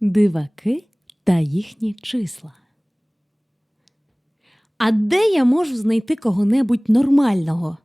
Диваки та їхні числа. А де я можу знайти кого-небудь нормального?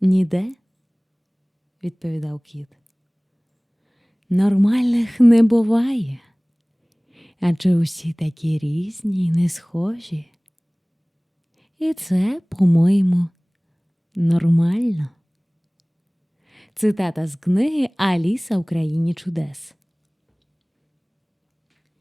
Ніде, відповідав кіт. Нормальних не буває. Адже усі такі різні і не схожі. І це, по-моєму, нормально. Цитата з книги Аліса в країні чудес.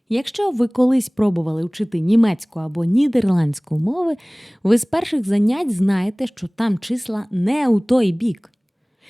Якщо ви колись пробували вчити німецьку або нідерландську мови, ви з перших занять знаєте, що там числа не у той бік.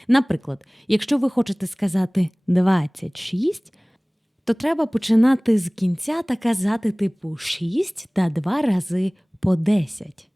Наприклад, якщо ви хочете сказати 26, то треба починати з кінця та казати типу 6 та 2 рази по 10.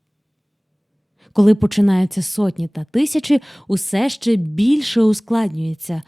Коли починаються сотні та тисячі, усе ще більше ускладнюється.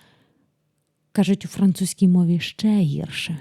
Кажуть у французькій мові ще гірше.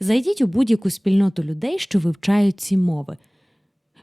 Зайдіть у будь-яку спільноту людей, що вивчають ці мови.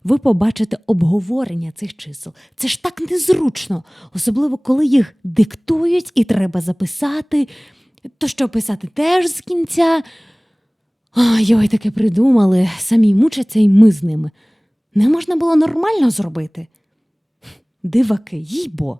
Ви побачите обговорення цих чисел. Це ж так незручно, особливо коли їх диктують і треба записати. То що писати теж з кінця. Ой, ой, таке придумали, самі мучаться і ми з ними. Не можна було нормально зробити. Диваки, їй-бо.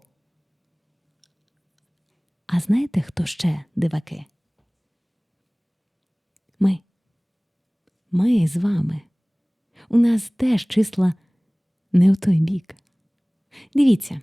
А знаєте, хто ще диваки? Ми. Ми з вами. У нас теж числа не в той бік. Дивіться.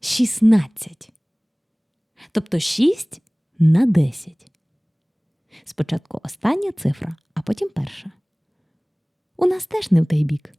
16. Тобто 6 на 10. Спочатку остання цифра, а потім перша. У нас теж не в той бік.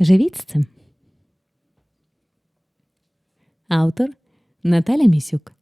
Живіть з цим. Автор Наталя Місюк.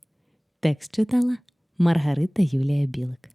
Текст читала Маргарита Юлія Білик.